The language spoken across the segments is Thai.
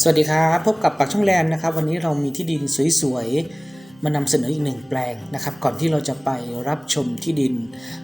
สวัสดีครับพบกับปักช่องแลนด์นะครับ วันนี้เรามีที่ดินสวยๆ มานำเสนออีกหนึ่งแปลงนะครับ ก่อนที่เราจะไปรับชมที่ดิน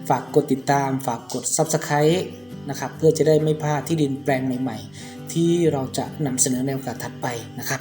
ฝากกดติดตาม ฝากกด Subscribe นะครับเพื่อจะได้ไม่พลาดที่ดินแปลงใหม่ ๆ ที่เราจะนำเสนอในโอกาสถัดไปนะครับ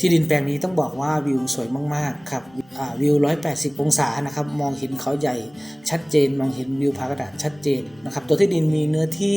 ที่ดินแปลงนี้ต้องบอกว่าวิวสวยมากๆครับวิว 180 องศานะครับมองเห็นเขาใหญ่ชัดเจน มองเห็นวิวพากระดาษชัดเจนนะครับตัวที่ดินมีเนื้อที่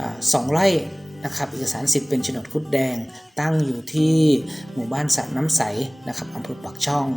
อ่าสองไร่ นะครับเอกสารสิทธิ์เป็นโฉนดคุดแดง ตั้งอยู่ที่หมู่บ้านสระน้ำใสนะครับอำเภอปักช่อง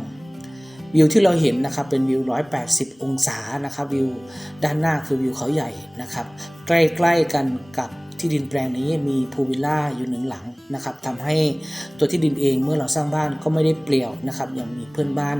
วิวที่เราเห็นนะครับเป็นวิว 180 องศานะครับวิวด้านหน้าคือวิวเขาใหญ่นะครับใกล้ๆกันกับ ที่ดินแปลงนี้มีพูวิลล่าอยู่หนึ่งหลังนะครับทำให้ตัวที่ดินเองเมื่อเราสร้างบ้านก็ไม่ได้เปลี่ยวนะครับยังมีเพื่อนบ้าน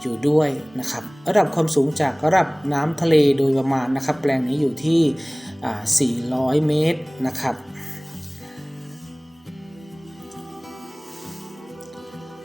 อยู่ด้วยนะครับระดับความสูงจากระดับน้ำทะเลโดยประมาณนะครับ แปลงนี้อยู่ที่ 400 เมตรนะครับ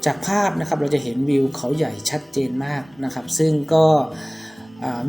จากภาพนะครับเราจะเห็นวิวเขาใหญ่ชัดเจนมากนะครับ ซึ่งก็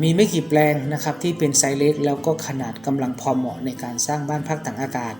มีไม่กี่แปลงนะครับที่เป็นไซส์เล็ก แล้วก็ขนาดกำลังพอเหมาะในการสร้างบ้านพักต่างอากาศ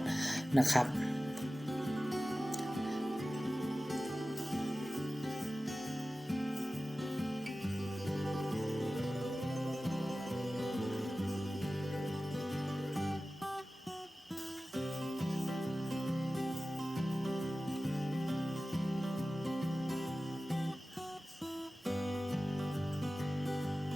นะครับ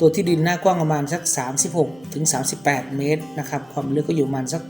ตัวที่ดินหน้ากว้างประมาณสัก 36ถึง38 เมตรนะครับ ความลึกก็อยู่ประมาณสัก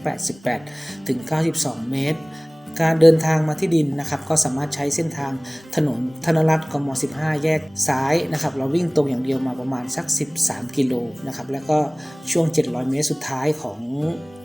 88ถึง92 เมตร การเดินทางมาที่ดินนะครับ ก็สามารถใช้เส้นทางถนนธนรัตน์กม 15 แยกซ้ายนะครับ เราวิ่งตรงอย่างเดียวมาประมาณสัก 13 กิโลนะครับ แล้วก็ช่วง 700 เมตรสุดท้ายของ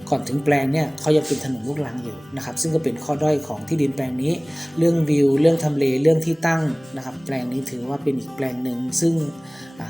ก่อนถึงแปลงเนี่ยเขายังเป็นถนนลูกรังอยู่นะครับซึ่งก็เป็นข้อด้อยของที่ดินแปลงนี้ เรื่องวิว เรื่องทำเลเรื่องที่ตั้งนะครับ แปลงนี้ถือว่าเป็นอีกแปลงหนึ่งซึ่ง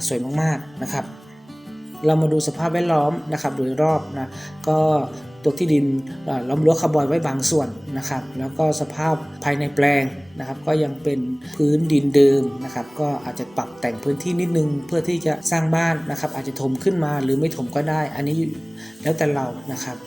สวยมากๆนะครับ เรามาดูสภาพแวดล้อมนะครับโดยรอบนะก็ตัวที่ดินล้อมรั้วคาร์บอยไว้บางส่วนนะครับ แล้วก็สภาพภายในแปลงนะครับ ก็ยังเป็นพื้นดินเดิมนะครับ ก็อาจจะปรับแต่งพื้นที่นิดนึงเพื่อที่จะสร้างบ้านนะครับ อาจจะถมขึ้นมาหรือไม่ถมก็ได้ อันนี้แล้วแต่เรานะครับ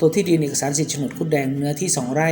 ตัวที่ดินเอกสารสิทธิ์โฉนดคุดแดงเนื้อที่ 2 ไร่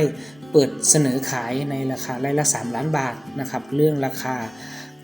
เปิดเสนอขายในราคาไร่ละ 3 ล้านบาทนะครับเรื่องราคา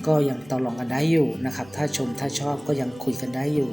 ก็ยังต่อรองกันได้อยู่นะครับถ้าชมถ้าชอบก็ยังคุยกันได้อยู่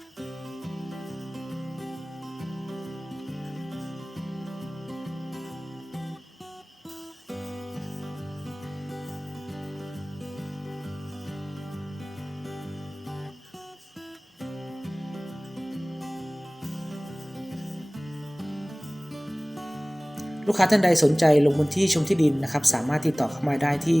ลูกค้าท่านใดสนใจลงพื้นที่ชมที่ดินนะครับ สามารถติดต่อเข้ามาได้ที่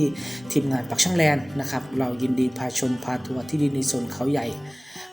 ทีมงานปักช่องแลนด์นะครับ เรายินดีพาชมพาทัวร์ที่ดินในโซนเขาใหญ่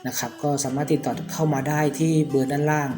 นะครับ ก็สามารถติดต่อเข้ามาได้ที่เบอร์ด้านล่าง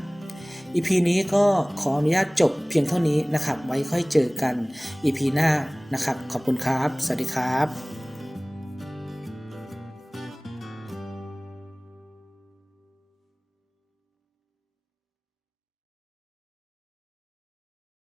EP นี้ก็ขออนุญาตจบเพียงเท่านี้นะครับ ไว้ค่อยเจอกัน EP หน้านะครับ ขอบคุณครับ สวัสดีครับ